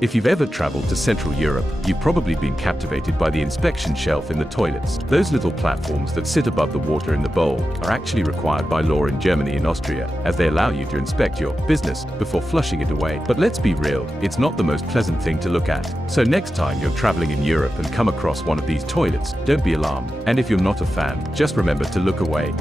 If you've ever traveled to Central Europe, you've probably been captivated by the inspection shelf in the toilets. Those little platforms that sit above the water in the bowl are actually required by law in Germany and Austria, as they allow you to inspect your business before flushing it away. But let's be real, it's not the most pleasant thing to look at. So next time you're traveling in Europe and come across one of these toilets, don't be alarmed. And if you're not a fan, just remember to look away.